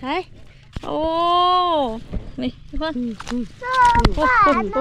ใช่โอ้นี่ทุกคนโอ้โห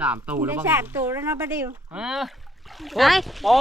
สามตูแล้วได้บ้างสามตัวแล้วเนาะประเดี๋ยวเออใช่โอ้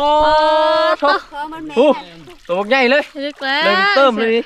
โถขอมันแม่โอ้ตัวบักใหญ่เลยลึกแล้วเลยเติมเลยนี่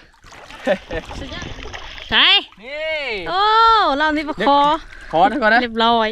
ใช่นี่โอ้เรานี่ประคอขอหนะก่อนนะเรียบร้อย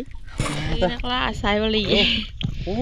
นี่นักล่าสายบรีโอ้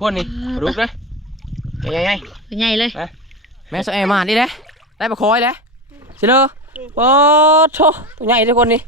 คนนี่รุกเลยใหญ่ใหญ่เป็นไงเลย แม่สแอมานี่แหละได้ปลาคอยแล้วสิเลอโอ้โถตัวใหญ่ทุกคนนี่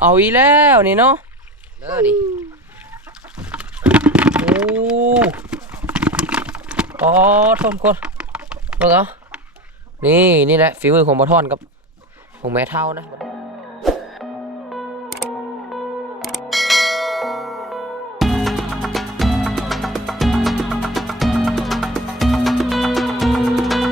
เอาอีแล้วนี่เนาะเด้อนี่โอ้โอ้ทนคนเบิ่งเอานี่นี่แหละฝีมือของบอทอนกับของแม่เท่านะ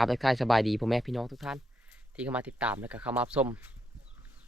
ราบทักทายสบายดีพ่อแม่พี่น้องทุกท่าน ที่เข้ามาติดตามแล้วก็เข้ามาชม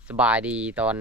สบายดีตอน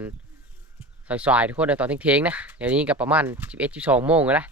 สายๆทุกคนเลยตอนเที่ยงๆนะเดี๋ยวนี้ก็ประมาณ11 12โมงแล้วนะ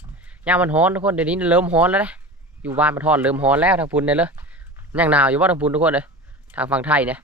ยามันร้อนทุกคนเดี๋ยวนี้เริ่มร้อนแล้วนะอยู่บ้านมันทอนเริ่มร้อนแล้วทางพุ่นเนี่ยเลยยังหนาวอยู่ว่าทางพุ่นทุกคนเลยทางฝั่งไทยเนี่ย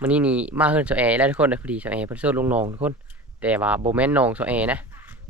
วันนี้นี่มาเฮิร์นโซแอร์แล้วทุกคนเลยพอดีโซแอร์เพิ่นเสื้อลงหนองทุกคน แต่ว่าโบแมนหนองโซแอร์นะ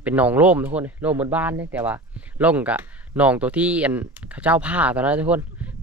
เป็นหนองร่มทุกคนเลยร่มบนบ้านเนี่ยแต่ว่าร่มกับหนองตัวที่อันเขาเจ้าผ้าตอนนั้นทุกคน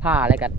ผ้าอะไรกัน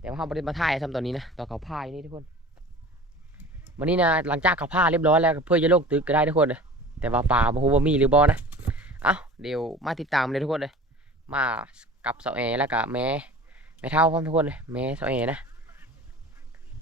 แต่ว่าเขาไม่ได้มาถ่ายทำตอนนี้นะตอนเขาผ้าอยู่นี่ทุกคน วันนี้นะหลังจากเขาผ้าเรียบร้อยแล้วเพื่อจะโลงตึกก็ได้ทุกคนเลยแต่ว่าป่ามาฮูบมีหรือบอนะเอ้าเดี๋ยวมาติดตามเลยทุกคนเลย มากับเสาแอแล้วก็แม่แม่เท่าพร้อมทุกคนเลยแม่เสาแอนะ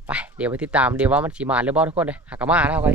ไปเดี๋ยวไปติดตามเดี๋ยวว่ามันสีมาหรือบอทุกคนเลยหักกะมาแล้วไป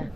นะ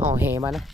อ๋อเฮมานะ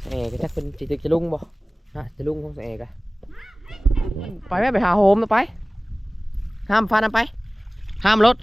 เสาแอก็จะเป็นจิตึกจะลุงบ่นะจะลุงของเสาแอกัน ไปแม่ไปหาโฮมไป ห้ามพานํไป ห้ามรถ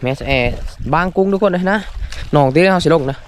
แมสแอร์บางกุ้งทุกคนเลยนะหนองที่เราสิลงนะ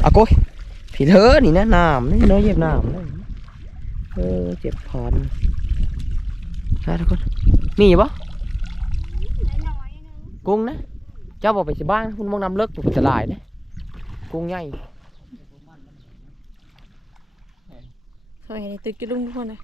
เอากุ้ยผีเธอนี่นะน้ำนี่น้อยเยียบน้ำนะเออเจ็บพอนใช่ทุกคนมีอยู่ปะกุ้งนะ เจ้าบอกไปสิบ้านคุณมองน้ำเลิกมันจะลายนะกุ้งใหญ่ สวยนี่ตึกจะลุงทุกคนเลย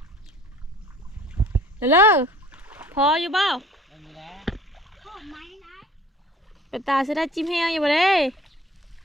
เดี๋ยวเลิกพออยู่เปล่าเป็นตาจะได้จิ้มแห้งอยู่บ่เด้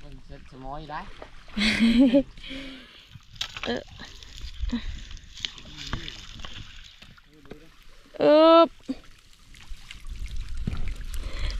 มันเสร็จสมอยได้เออ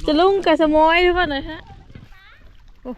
จะลุงกับสมอยทุกคนเลยฮะโอ้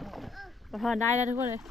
ปพอได้แล้วทุกคนเลย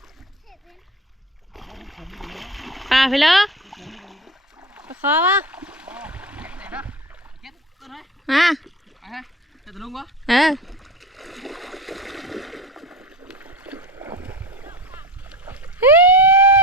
ป่าไปเลยปะคอวะฮะจะลุงวะเออเฮ้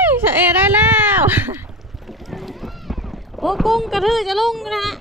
ยเสเอได้แล้วโอ้กุ้งกระทือจะลุงนะฮะ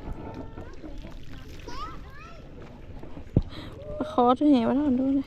ขอถือเหวมาทอนดูนะ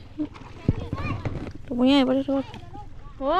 ตัวมันใหญ่ปะทุกคน โอ้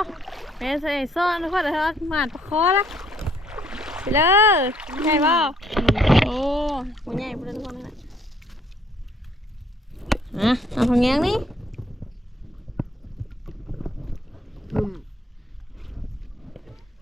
แม่เสเอซ่อนทุกคนเลยครับหมานปะคอละไปเลยใหญ่เปล่าโอ้ตัวใหญ่ปะทุกคนนะอะเอาของแงงนี่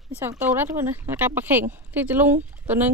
มีสองตัวแล้วทุกคนนะแล้วกับปลาเข่งที่จะลุงตัวหนึ่ง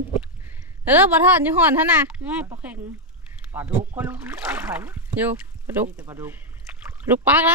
เออปลาทอดอยู่ห่อนท่านน่ะง่ายปลาแข็งปลาดุกคนลุงปลาไข่อยู่ปลาดุกนี่แต่ปลาดุกลูกปลากไร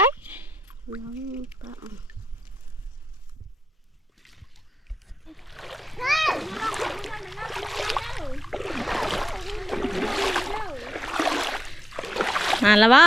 มาแล้วบ่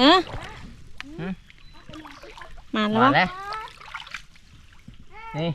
ฮะมาแล้วมาบ่แล้วนี่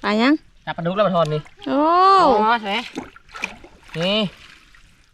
ไปยังจับปลาดุกแล้วปลาทอนนี่โอ้โอ้ใช่ไหมนี่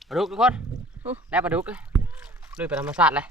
ปลาดุกทุกคนโอ้ได้ปลาดุกเลยลุยไปธรรมศาสตร์เลย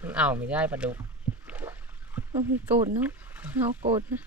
มันเอาไม่ได้ปลาดุกมีโกดเนาะเอาโกดนะ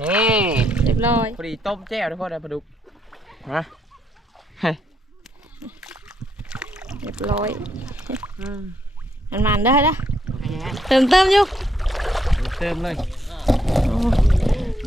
นี่เรียบร้อยพอดีต้มแจ่วทุกคนได้ปลาดุกฮะเรียบร้อยอืมมันมันได้ละอันนี้เติมเติมอยู่เติมเลยโอ้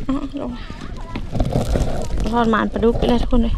อะลงพทอดหมานปลาดุกไปเลยทุกคนเลย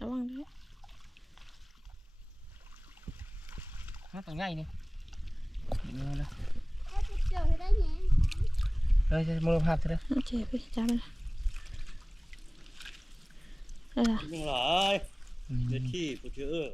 ระวังด้วย น่าตัวใหญ่นี่นี่เลยเจอได้ไงเฮ้ยมือภาพเถอะโอเคไปจับมันได้ละยังหลายเด็ดขี้ปวดเชื้อเออ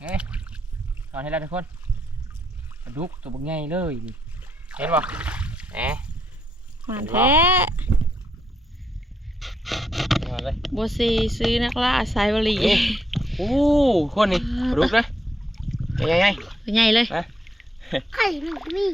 เฮ้ยตอนให้แล้วทุกคนปลาดุกตัวบักใหญ่เลยนี่เห็นป่ะแหมหมานแท้มาเลยบัวซีซื้อนักล่าสายบรีนี่ โอ้คนนี่ปลาดุกเลยเป็นไงไงตัวใหญ่เลยไข่มันมี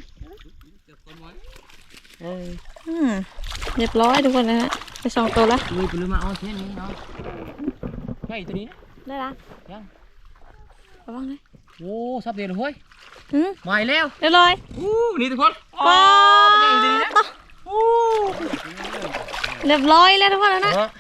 เอออืมเรียบร้อยทุกคนนะฮะไปสองตัวละลุยไปลุยมาเอาเส้นนี้เนาะใหญ่ตัวนี้นะได้ละยังระวังเลยโอ้ซับเดียวเลยเฮ้ยอืมมาอีกแล้วเรียบร้อยอู้นี่ทุกคนว้าใหญ่ตัวนี้นะวเรียบร้อยแล้วทุกคนแล้วนะเนาะ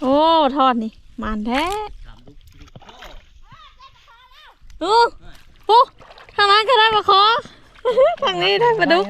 โอ้ทอดนี่ห มานแท้โอ้โหทางนั้นก็ได้ปลาคอทางนี้ได้ปลาดุก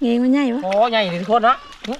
เงี้ยมันใหญ่ปะโอ้ใหญ่เลยทุกคนนะเฮ้ย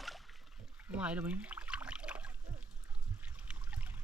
มาอีกแล้วมั้ย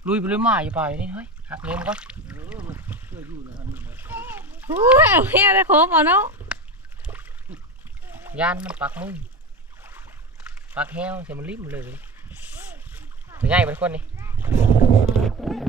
ลุยไปลุยมาอย่าไปนี่เฮ้ยหักเงี้ยมันก่อนโอ้ยเอาเฮียได้ครบเอาเนาะยานมันปักมึงปักแฮวเสียมันริมเลยตัว ใหญ่เป็นคนนี่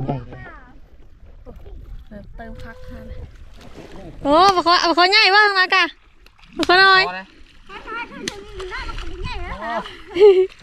ใหญ่เลยเติมพักค่ะโอ้ปลาคอปลาคอใหญ่ปะทางนั้นกะปลาคอน้อยพอเลย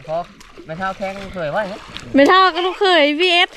พอไม่เท่าแข้งเคยว่าอย่างเงี้ยไม่เท่ากับลูกเคย VS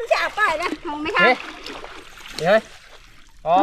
ดูจะเอาไปนะมองไม่ทันเฮ้ยเดี๋ยวเฮ้ยอ๋อ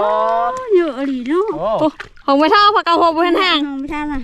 อยู่อดีเนาะโอ้โอ้ของไม่เท่าผักกาดหัวบุญห่างมองไม่ทันอะ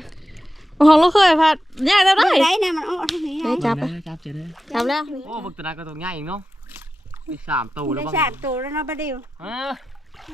ของลูกเคยผัดใหญ่เท่าไหร่ได้เนี่ยมันอ้อทางนี้ได้จับจับเจอเลยจับแล้วโอ้บึกตัวนั้นก็ตัวใหญ่อีกเนาะมีสามตัวแล้วได้บ้างสามตัวแล้วเนาะประเดี๋ยวเออ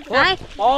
ไปโอ้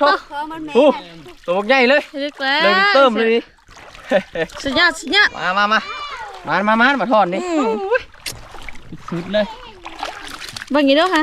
ชกพอมันแม่โอ้ตัวใหญ่เลยลึกแล้วเลยเติมเลยนี่สุดยอดสุดยอดมามามามามามามาทอดนี่อืมสุดเลยเบิ่งอย่างนี้ด้วยค่ะ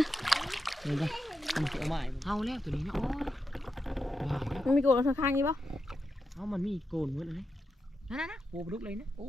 นี่จ้ะมันเอาใหม่เอาแล้วตัวนี้เนาะโอ้ว้าวมันมีโกนข้างๆนี้ปะ เอามันมีโกนหมดเลยนั่นนะนะโอ้ปลุกเลยนะโอ้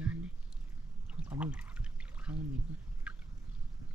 ยานเลยเอามือข้างมันมีป่ะ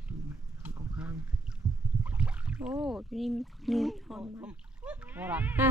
ดูมันเอาข้างโอ้นี่นี่หอมมากโอ้ละอะ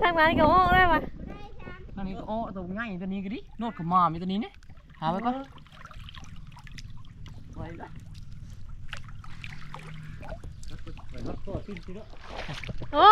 ทางนั้นก็โอ้ได้ปะอันนี้ก็โอ้ตัวง่ายตัวนี้ก็ดิโนดกับมามีตัวนี้เนี่ยหาไว้ก่อนไว้ละ โอ้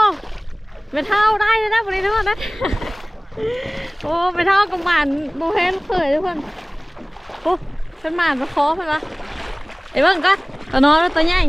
ไม่เท่าได้เลยนะบริโภคนะโอ้ไม่เท่ากับหมานบูเฮนเคยทุกคนโอ้เป็นหมานมาคอเป็นปะไอ้เบิ้งก็ตัวน้อยแล้วตัวใหญ่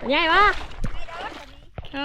ตัวใหญ่ปะโอ้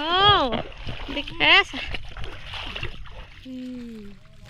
บิ๊กแคส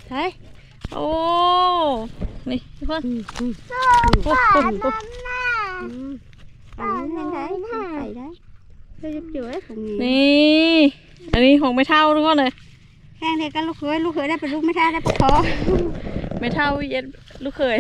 ใช่โอ้ นี่ทุกคนโอ้โหอันนี้ได้ใส่ได้เราจะเจอได้ของนี้นี่อันนี้ของไม่เท่าทุกคนเลยแข่งเด็กกันลูกเคยลูกเคยได้เป็นลูกไม่ทันได้ปะคอไม่เท่าเย็ดลูกเขย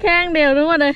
แข้งเดียวทุกคนเลย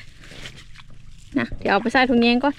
นะเดี๋ยวเอาไปใส่ถุงเงี้ยงก่อน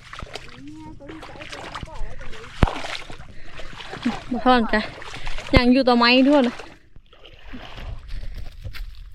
มาทอดกันอย่างอยู่ต่อไม้ทุกคนเลย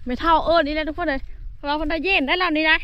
ไม่เท่าเออนี่แหละทุกคนเลยเราคนได้เย็นได้แล้วนี่ได้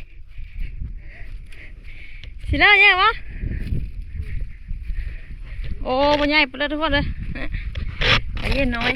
สิได้ยังวะโอ้ปัญญาไปแล้วทุกคนเลยไปเย็นน้อย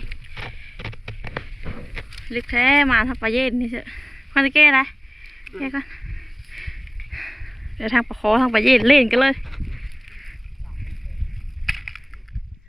ลึกแท้มาทำปลาเย็นนี่เถอะควรจะแก้อะไรแก้ก่อนเดี๋ยวทางปลาคอทางปลาเย็นเล่นกันเลย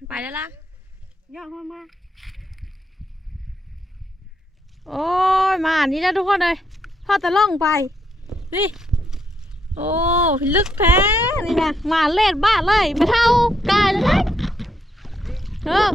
ไปแล้วล่ะย่อมามา โอ้ยมาอันนี้แล้วทุกคนเลยพอแต่ล่องไป นี่ โอ้ลึกแท้นี่นะมาเล่นบ้านเลยไม่เท่ากายเลยนะเออ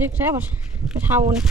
ลึกแท้ปะไม่เท่านี่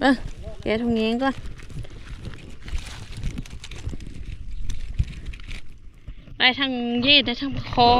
เออแกะตรงนี้ก่อนได้ทางเย็ดได้ทางคอ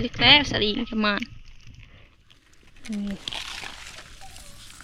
เล็กแล้วสลิงจะมานี่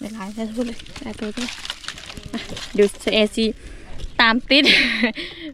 เวลาจะพูดเลยได้ตัวด้วยดูเอซีตามติด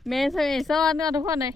เมย์เซซ่อนเนื้อทุกคนเลย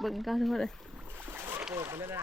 เบิ่งก็ทุกคนเลยโอ้เป็นได้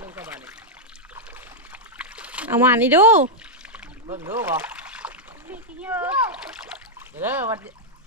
ลงกระบาดนี่เอามานี่ดูเบิ่งดูบ่เด้อวัน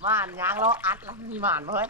ม่านยางล้ออัดแล้วมีม่านบ่เฮ้ย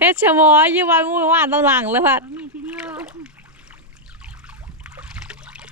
เฮ็ดชะมอยอยู่วันมือว่านตำหลังเลยพัดมีที่นี่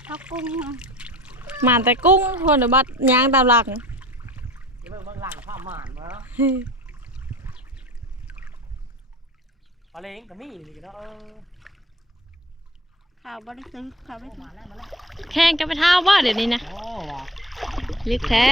ข้าวกุ้งหมานแต่กุ้งคนเดี๋ยวบัดยางตามหลังเดี๋ยวเบิ่งเบิ่งหลังข้ามม่านบ่เนาะปลาเล้งก็มีนี่ก็เนาะเออข้าวบริสุทธิ์ข้าวไม่มาแล้วมาแล้วแข่งกันไปเท้าว่าเดี๋ยวนี้นะ โอ้ว่ะลึกแท้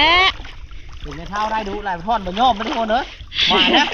เห็นในเท้าได้ดูหลายท่อนบ่ย่อมบ่ทุกคนเด้อมาแล้ว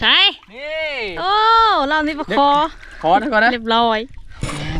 ใช่นี่โอ้เรานี่ประคอขอหน่อยก่อนนะเรียบร้อย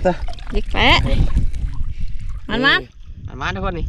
ตัวลึกแท้มันมันมันมันทุกคนนี่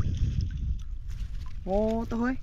โอ้ตัวเฮ้ย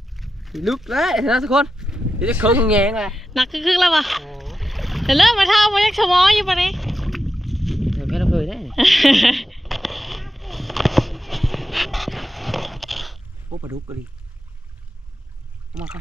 ลึกเลยเห็นไหมทุกคนเดี๋ยวจะเคิร์งแงงเลยหนักครึ่งๆแล้ววะโอ้เดี๋ยวเริ่มมาเท้ามายักชะมอยอยู่ปะนี่เดี๋ยวแม่เราเคยได้นี่โอ้ปลาดุกก็ดีเอา มาค่ะ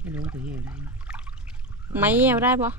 ไม่รู้ว่าตัวเหี้ยอะไรนะไม่เหี่ยวได้ปะ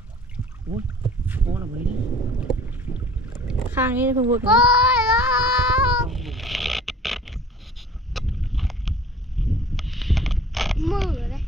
โอ้เราไม่ได้ข้างนี้เพิ่งบุกโอ้ยล่มือเลย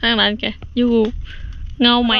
ข้างนั้นแกอยู่เงาไหม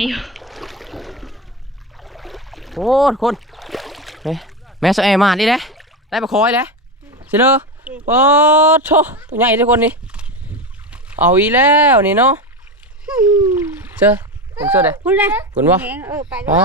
โอ้ทุกคนเฮ้ยแม่สแอมาดิเด้ ได้ปลาคอยเลยสิเลอโอ้โถตัวใหญ่ทุกคนนี่เอาอีแล้วนี่เนาะเจอผมเจอเด้พูดเลยคุณวะแหงเออไปเลยอ่า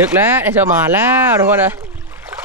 ดึกแล้วได้เจอหมาแล้วทุกคนเลย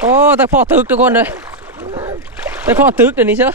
โอ้แต่พ่อตึกทุกคนเลยแต่พ่อตึกเดี๋ยวนี้เชื่อ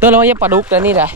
ตัวเรายังปลาดุกเดี๋ยวนี้ได้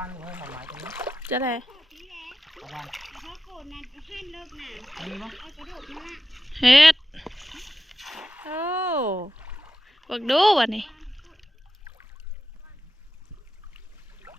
โอ้ทางฟ้าเห็นก็คนจะได้เขาโกรธนั่นให้เลิกน่ะเอากระดูกมาละเฮ็ดโอ้บักดูวันนี้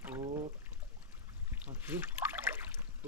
โอ้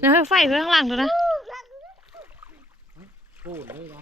เดี๋ยวไฟเพื่อข้างหลังดูนะโหเลยนะ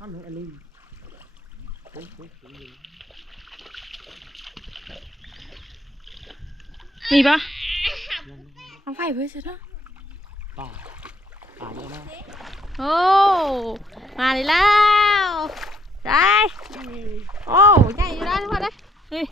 อันนี้อันนี้ มีปะเอาไฟเพื่อใช่ไหมป่าป่าเยอะมากโอ้มาดีแล้วได้โอ้ใหญ่อยู่แล้วทุกคนเลยนี่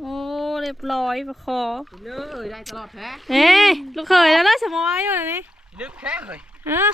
โอ้เรียบร้อยประคอเลยได้ตลอดแท้เอ้ยลูกเขยแล้วล่ะสมอยอยู่นะนี่ลึกแท้เลยฮะ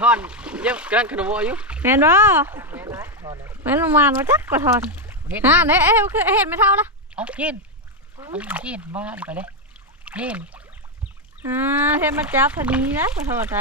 ทอนเยี่ยมกำลังขนมอายุแม่นบ่แม่นะทอนเลยแม่นประมาณมาจักกว่าทอนเห็นฮะเนี่ยเอ้ยคือเห็นไม่เท่าละเอากิน เอากินบ้านไปเลยกินอ่าเห็นมาจับพอดีนะกว่าทอนไป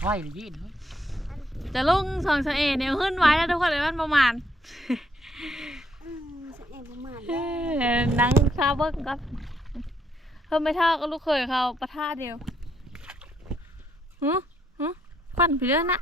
ไหวหรือยินจะลุงสองสเอเนี่ยขึ้นไว้แล้วทุกคนเลยมันประมาณอืมแสดงประมาณเออนังซาเบิ้งก็เพิ่มไม่เท่าก็ลูกเคยเขาประท่าเดียวฮึฮึควันไปเรื่อยนะ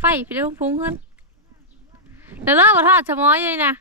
ไฟไปเรื่อยพุ่งขึ้นเดี๋ยวเริ่มมาทอดชะม้อยเลยนะ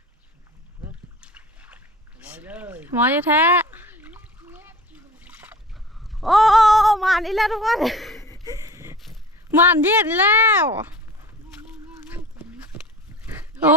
ชะม้อยอยู่แท้ โอ้โอ้โอ้มานี่แล้วทุกคนมานเย็นแล้ว โอ้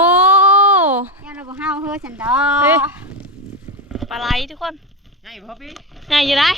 ย่าเราบอกห้าวเฮ้ยฉันดอเฮ้ยปลาไหลทุกคนไงพ่อพี่ไงอยู่ได้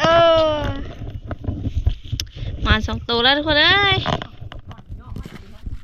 เออมาสองตัวแล้วทุกคนเอ้ย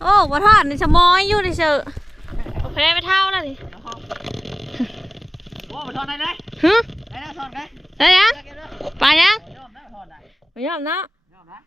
โอ้บ่ทอดในชะมอยอยู่ในเชอ โอเคไม่เท่าแล้วดิโอ้มาทอนได้เลยฮึได้แล้วทอนได้ได้ยังได้แล้วปลายังยอมได้ทอนได้ไม่ยอมเนาะยอมนะ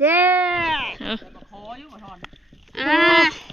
เย้เดี๋ยวมาขออยู่มาทอนอ่า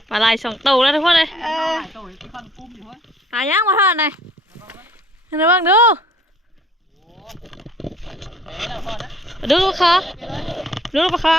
ปลาไหลสองตัวแล้วทุกคนเลยเออตัวที่ฟันปุ้มอยู่เฮ้ยปลายังมาทอดหน่อยเห็นไหมบ้างดูเฮ้ยแล้วทอนนะดูลูกคอดูลูกคอ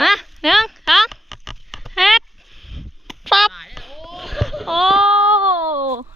มาหนึ่งสองเฮ็ดปับตายเนี่ย โอ้โอ้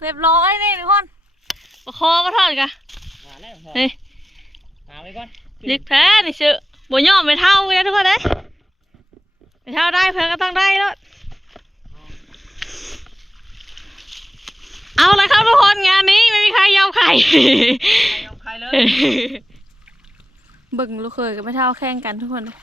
เรียบร้อยนี่ทุกคนประคอมาทอดกันมาแล้วพอเฮ้ยมาไว้ก่อนลึกแท้นี่ชื่อบ่ยอมไปเท่าเลยทุกคนเด้ยไปเท่าได้เพื่อนก็ต้องได้แล้วเอาเลยครับทุกคนงานนี้ไม่มีใครยอมใครใครเอาใครเลยเบิ่งลูกเคยกับไม่เท่าแข่งกันทุกคนเลย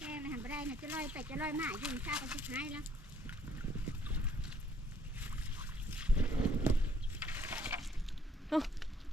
แม่มันหันไปได้นะจะลอยไปจะลอยมายิงข้าวกันสุดท้ายแล้ว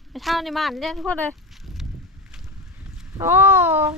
ไม่เท่านี่มันเนี่ยทุกคนเลย โอ้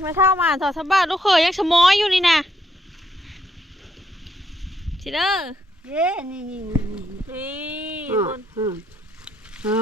ไม่เท่ามันสอดสะบัดลูกเคยยังสมอยอยู่นี่นะชิเด้อเย้นี่นี่นี่นี่นี่อ๋อคนอืมอ๋อ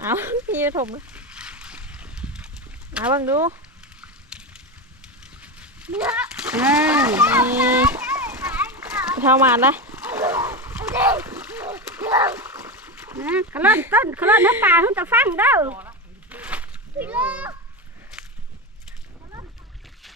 เอาพี่ถมเอาเบังดูเออนี่ไม่เท่ามันนะนะ ขลุ่นต้นขลุ่นน้ำปลาหุ่นตะฟังเด้อ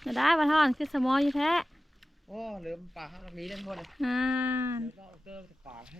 จะได้มาทอนคือสมอยอยู่แท้โอ้ลืมปลาข้างนี้ได้ทุกคนเลยอ่าเดี๋ยวก็เอาเตอร์ปลาให้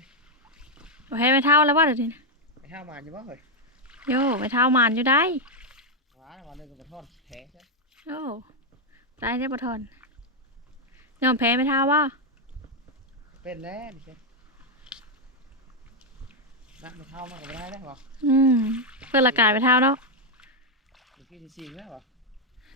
โอเคไม่เท่าแล้วว่าเดี๋ยวนี้นะไปห้ามันอยู่บ่เฮ้ยโย่ไม่เท่ามันอยู่ได้ว้าวันนึงก็มาทอดแท้ใช่โอ้ได้ได้ปะทอนยอมแพ้ไม่เท่าว่าเป็นแล้วนี่ใช่ นักมาเท่ามากกว่าได้แล้วเหรออืมเพื่อนละกายไม่เท่าแล้วเมื่อกี้ที่สี่แล้วเหรอ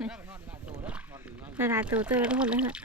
น่าไปทอดในร้านโตแล้วทอดถึงนั่นได้ได้ตัวเจอทุกคนเลยนะ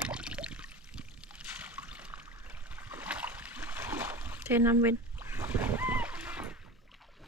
เทน้ำเว้น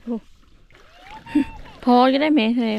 โอ้พอจะได้ไหมเธอ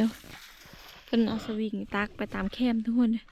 เพิ่นเอาสวิงตักไปตามแคมทุกคนเลย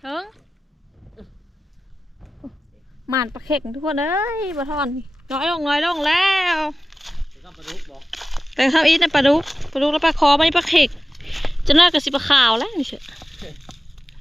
เถิงหมานปลาเข็งทุกคนเอ้ยปลาทอนน้ อยลงน้อยลงแล้วถึงต้องปลาดุกบอกแต่ทำอีทนะปลาดุกปลาดุกแล้วปลาคอไม่ปลาเข็งจะน่ากับสิปลาขาวแล้วนี่เชียว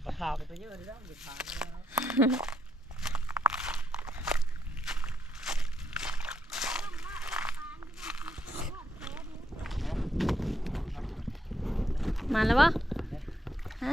ปลาขาวไปตัวเยอะเลยแล้วเดือดขาดมาแล้ววะโอ้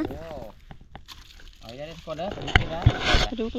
เอาได้ทุกคนเด้อปลาดุกนี่นะปลาดุก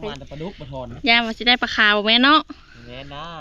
เลยวะต้องมาแต่ปลาดุกมาทอนยายว่าสิได้ปลาขาวแม่เนาะแน่ได้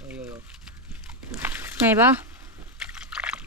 เออไงบ่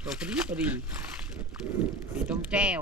ตัวพอดีพอดีมีต้มแจ่ว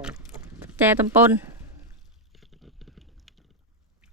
แจตำปน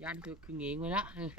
ย่านคือคือเงี้ยไว้ละเออ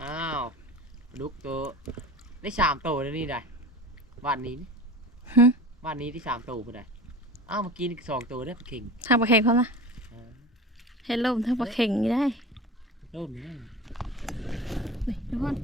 อ้าวปลาดุกตัวได้สามตัวแล้วนี่ได้วันนี้นี่ หึวันนี้ที่สามตัวพอได้อ้าวเมื่อกี้นี่สองตัวได้ปลาเข่งทางปลาเข็งเขานะอ่าเห็นลมทางปลาเข็งนี่ได้โน่นนี่นี่ทุกคน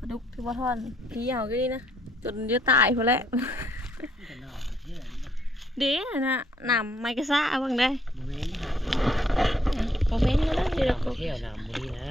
ปลาดุกที่ว่าทอนพี่เอาก็ดีนะ จนเยอะตายพอแล้วเดี๋ยวนะนำไมกระซ่าเอาบ้างได้โมเมนต์คอมเมนต์มาแล้วเดี๋ยวเราก็เที่ยวน้ำมือนี้นะ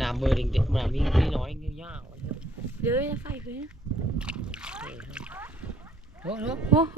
น้ำเบอร์เด็กๆน้ำนี่นี่น้อยเงี้ยยาวเดี๋ยวจะไฟเพื่อนโอ้ โหโอ้โห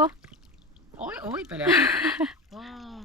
โอ้ยโอ้ยไปแล้วว้าว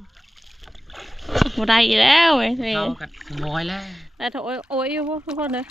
หมดได้อีกแล้วเว้ยเว้ยเข้ากับขโมยแล้วแต่ถ้าโอ้ยโอ้ยอยู่พวกทุกคนเลย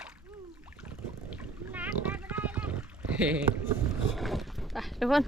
ไปทุกคน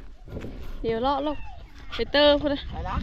เดี๋ยวเลาะลงไปเตอร์พูดเลยไปละ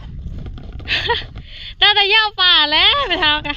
น่าจะย่าป่าแล้วไปทางกัน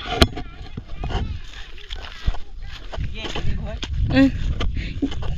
เย็นนี่เฮ้ยอืม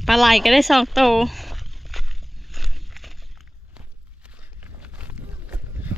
ปลาไหลก็ได้สองตัว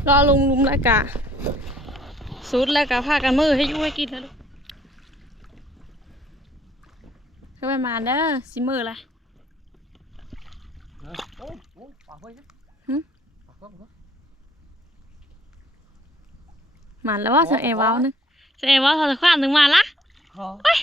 รอลุงลุงแล้วกะสุดแล้วกะพากันมือให้อยุ่ให้กินนะลูกเข้าไปมาเด้อสิมือละโอ้โหปากเฮ้ยนะหึปากเฮ้ยปากเฮ้ยมาแล้วว่าเสียงเอวาวนึงเสียงเอวาวทอดความถึงมาละคอเฮ้ย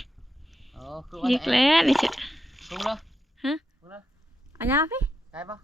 เออคือว่ายิกแล้วนี่เชียตรงเลยฮะตรงเลยอันยาพี่ได้ปะ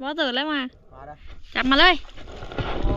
บอตื่นแล้วมา มาได้จับมาเลยโอ้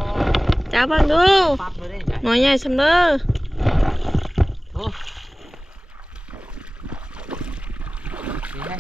จับบังดูปั๊บเลยได้ยังไงหน่อยใหญ่สำเด้อโอ้นี่ไง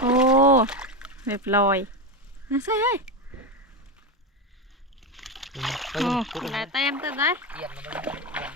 โอ้เรียบร้อยมาใส่เฮ้ยโอ้โอ้หลายเต็มเต็มได้เยี่ยมเลยเยี่ยม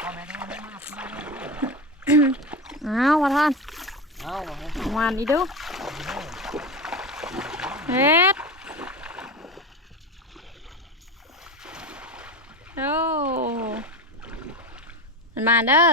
พ่อแม่ได้ไหมมาพ่อแม่อ้าวว่าท่านเอาเอาวานอีดู เฮ็ดโอ้มันมาเด้อ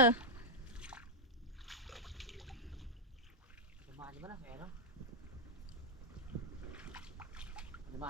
มาจมาเนาะงง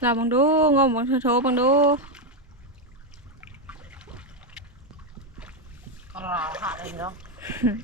เราบังดูงมบังโทบังดู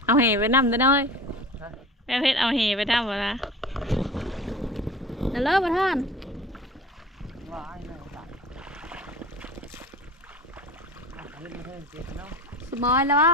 เอาเหไปนำด้วยน้อยเอาเฮ็ดเอาเหไปทำวะนะ นว่าไอ้เนี่ยขาดเล่นมาเท่เจ็บเนาะสมอยแล้วว่า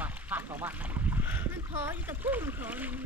บาทขาดสองบาทมันพออยู่แต่พูดมันพอนี่มัน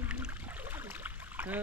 คือ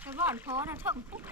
แต่บ่อนพอนะท่องปุ๊บ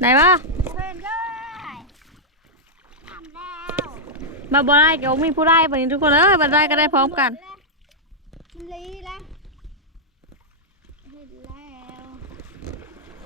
ไหนวะเพิ่นเลยทำแล้วมาบ่ได้ก็มีผู้ได้บัดนี้ทุกคนเอ้ยบ่ได้ก็ได้พร้อมกันมันลีแล้วเห็นแล้ว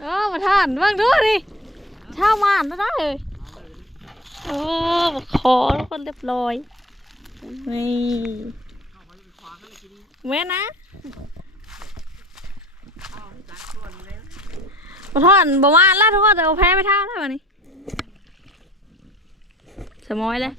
เออมาท่านเบิ่งดูดิเช่ามานได้ได้เลยโอ้มาขอทุกคนเรียบร้อยนี่แม่นะมาท่อนบ่มานแล้วทุกคนแต่เอาแพ้ไปท่าได้ป่ะนี่สมอยเลย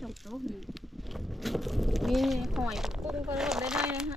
นี่หอยกุ้งก็ได้ได้นะฮะเดี๋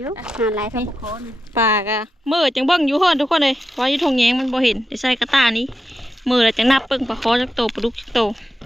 ยวหาหลายทั้งพอนะปากอะมือจังเบิ่งอยู่เฮือนทุกคนเลยว่าอยู่ทงแยงมันบ่เห็นได้ใส่กระตานี้มือแล้วจังนับเบิ่งปลาคอจักโตปลาดุกจักโต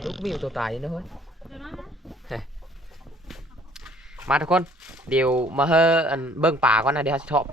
ลูกมีตัวตายนี่นะเฮ้ยมาทุกคนเดี๋ยวมาเฮออันเบิ้งป่าก่อนนะเดี๋ยวเขาจะชอบ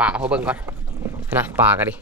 ป่าเขาเบิ้งก่อนนะป่ากันดิ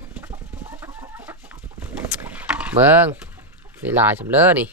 เบิ้งเวลาชมเลอนี่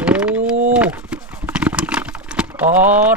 โอ้อ๋อ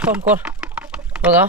ทนคน เบิ้งเอา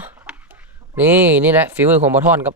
นี่นี่แหละฝีมือของบะทอนกับ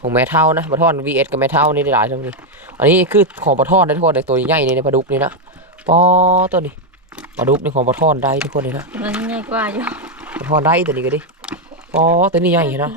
ของแม่เท่านะบะทอน vs กับแม่เท่านี่ได้หลายช่วงนี้อันนี้คือของบะทอนนะทุกคนแต่ตัวใหญ่ๆนี่ในปลาดุกนี่นะปอตัวนี้ปลาดุกนี่ของบะทอนได้ทุกคนเลยนะมันใหญ่กว่าอยู่บะทอนได้ตัวนี้ก็ดิปอตัวนี้ใหญ่นะ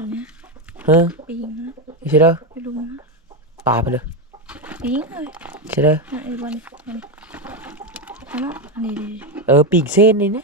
เฮ้ยปิงนะไม่ใช่เด้อไปดูนะปลาไปเลยปิงเลยใช่เด้อนะไอ้บอลนี่อันนี้อันนี้ดีเออปีกเส้นนี่นะ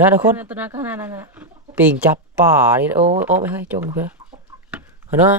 นะทุกคนตัวนั้นก็ขนาดนั้นน่ะ ปีกจับป่านี่โอ้โอ้ไม่ให้จงเพื่อนเอานะ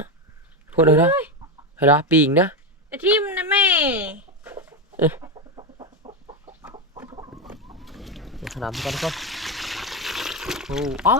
พูดเลยนะเห็นละปีกนะไอ้ทิมนะแม่เดี๋ยวขนามกันทุกคนโอ้อ๋อ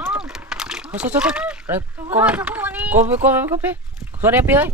โอ้โหโอ้โหอะไรตัวก็พ่อจะพูดนี่ก็ไปก็ไปก็ไปสวัสดีพี่เอ้ย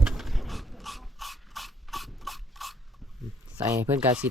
ใส่เพื่อนกายสิ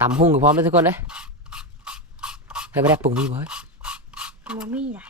ตำหุ่งกับพร้อมเลยทุกคนเลยให้ไปได้ปุ่งนี่เว้ยมัมี่ใหญ่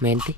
เมนติ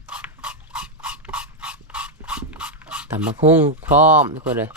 ตำมักหุ่งพร้อมทุกคนเลย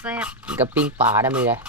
แซ่บกินกับปิ้งปลาได้ไหมเลย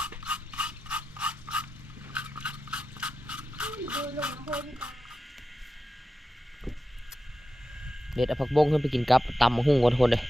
เด็ดเอาผักบงขึ้นไปกินกับตำมักหุ่งกันทุกคนเลย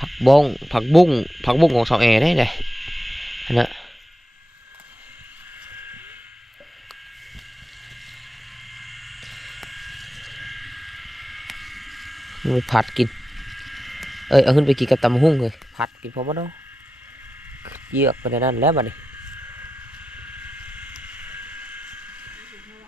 ผักบงผักบุ้งผักบุ้งของสองแอร์ได้เลยอันนั้น ผัดกิน เอ้ยเอาขึ้นไปกินกับตำหุ่งเลยผัดกินพร้อมกันเนาะเยือกไปในนั้นแล้วบัดนี้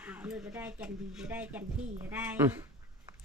เอาเลยก็ได้จันดีก็ได้จันพี่ก็ได้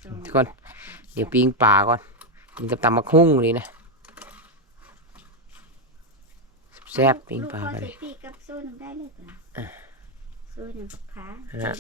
ส่งทุกคนเดี๋ยวปิ้งปลาก่อนกินกับตำมะหุ่งนี่นะแซ่บปิ้งปลาลูกันกเลพ่อยใส่ปีกกับโซ่หนึ่งได้เลยจ้ะโซ่หนึ่งกับขาฮะ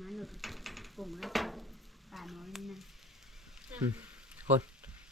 มาหนึ่งปุ่มแล้วปลาน้อยนี่ นะ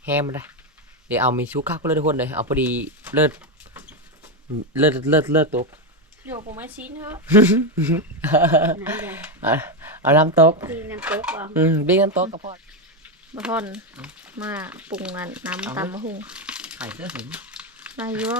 แห้มันได้เดี๋ยวเอามีชุกคักไปเลยทุกคนเลยเอาพอดีเลิศเลิศเลิศเลิศตกอยู่ผมไม่ชิ้นเถอะน้ำใหญ่อะเอาน้ำตกตีน้ำโต๊ะบ่อืมบิ้งน้ำตกกับพ่อมาทอนมาปรุงกันน้ำตำมะฮุ่งไข่เสื้อหินได้อยู่บ่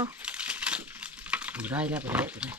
อยู่ได้แล้วไปเลยไปเลย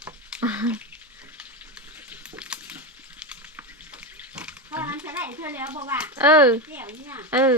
เพ ราะมันจะได้เท่าแล้วบอกว่าเออ เสี่ยวนี่น่ะเออ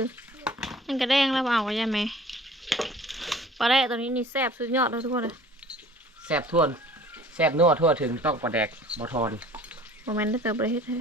มันกระแดงแล้วเอาไว้ยังไหมปลาแดกตัวนี้นี่แซ่บสุดยอดเลยทุกคนเลยแซ่บทั่วแซ่บนัวทั่วถึงต้องปลาแดกบอทอนโมเมนต์ได้เติมประเทศให้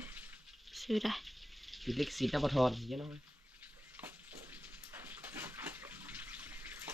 ซื้อได้ปิดลิกซีน้ำบอทอนเยอะน้อย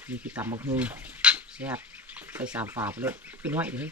นี่คือตำมะหุ่งแซ่บใส่สามฝาไปเลยขึ้นไว้เลย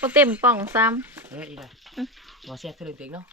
ก็เต็มป่องซ้เฮ้ยอีได้อืมมาแซ่บเท่าเด็กๆเนาะ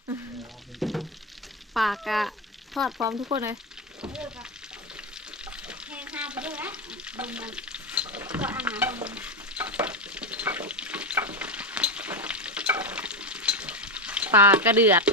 ำ ปลากะทอดพร้อมทุกคนเลยแห้งห้าไปด้วยนะลงมาก็อาหารลงปลากระเดือด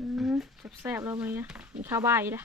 อืมแซ่บๆแล้วมั้ยเนี่ยกินข้าวบ่ายละ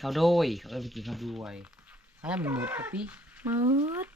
ข้าวด้วยเขาเออไปกินข้าวด้วยให้มันหมดกะปิมืด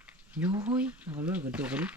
โย้ยเอาเลิกกันตัวกันดิ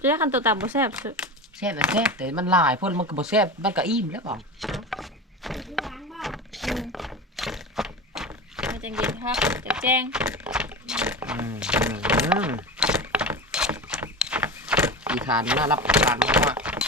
จะได้คันตัวต่ำบ่แซ่บสุดแซ่บแต่แซ่บแต่มันหลายพ่นมันก็บ่แซ่บมันก็อิ่มแล้วก่อนล้างบ่ออืมมันจังเย็นครับจะแจ้งอืมอืมอืมอีทานน่ารับประทานมากๆ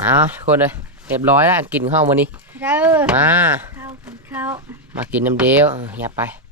อะคนเลยเรียบร้อยแล้วกินข้าววันนี้ เด้อมาข้าวกินข้าว มากินน้ำเดียวเอออย่าไปอย่าไปเลย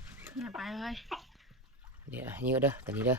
เดี๋ยวนี่ก็เด้อตัวนี้เด้อ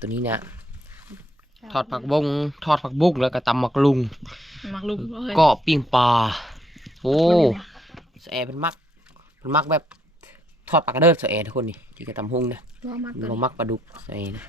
ตัวนี้นะทอดผักบงทอดผักบุ้งแล้วก็ตำหมักลุงมักลุกเลยก็ปิ้งปลาโอ้สแอเป็นมักเป็นมักแบบทอดปลากระเดิดสแอทุกคนนี่กินกับตำหุ่งนะรอมักมันเลบ่ยมักปลาดุกสแอนะ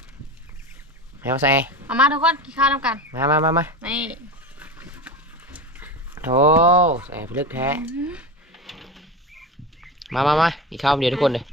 แล้วสแอเอามาทุกคนกินข้าวน้ำกันมามามามานี่โอ้สแอเป็นเลือกแท้มามามาอีกข้าวเดียวทุกคนเลย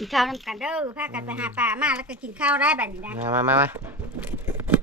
กินข้าวน้ำกันเด้อพากันไปหาปลามาแล้วก็กินข้าวได้บัดนี้ได้มามามามา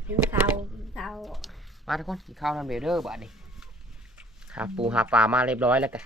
กินข้าวกินข้าวมาทุกคนกินข้าวน้ำเดียวเด้อบ่านี้หาปูหาปลามาเรียบร้อยแล้วกัน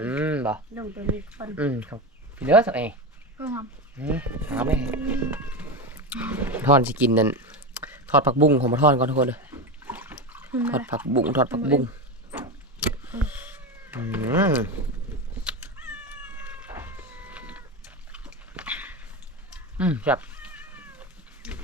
อืมบ่ลงตัวนี้คนอืมครับพี่เด้อสแอเพิ่มความอืมหาไหมทอดสิกินนั่นทอดผักบุ้งผมมาทอดก่อนทุกคนเลยทอดผักบุ้งทอดผักบุ้งอืม อืมครับ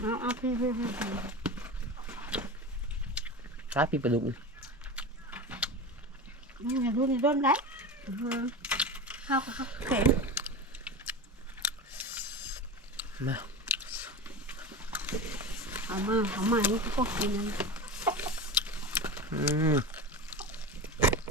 เอาเอาพี่พี่พี่พี่ร้านปีปลาดุกนี่อย่าดูนี่ร่นได้อือข้าวกับข้าวเข็มมาเอามาเอามานี่ก็กินนั่นอืม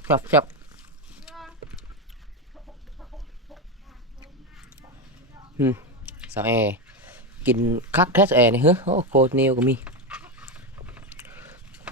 ครับครับอืม สาวแอร์กินคักแท้สแอร์นี่เฮ้ยโอ้โคตรเนียวก็มี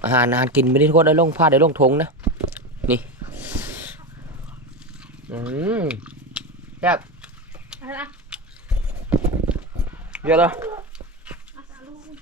อาหารอาหารกินไม่ได้ทุกคนได้ลงผ้าได้ลงทงนะ นี่ อืมครับเยอะเลย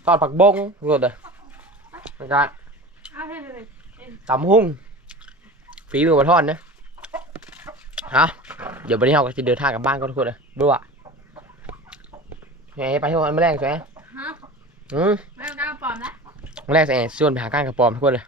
ทอดผักบงรสเลยแล้วก็เอาให้เลยตำหุ่งฝีมือมาทอดนะฮะเดี๋ยววันนี้เราก็จะเดินทางกลับบ้านก็ทุกคนเลยดูอ่ะไงไปที่วันแรกใช่ไหมฮะอืมไม่ต้องการปลอมนะวันแรกใส่ส่วนไปหาก้านกระปอมทุกคนเลย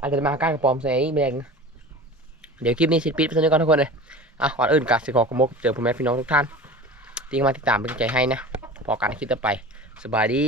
อาจจะมาหาก้านกระปอมใส่แบงนะเดี๋ยวคลิปนี้ชิดปิดไปเท่านี้ก่อนทุกคนเลยอะก่อนอื่นกาสิขอขอมกเจอพ่อแม่พี่น้องทุกท่านที่เข้ามาติดตามเป็นกำลังใจให้นะพอการคลิปต่อไปสบายดี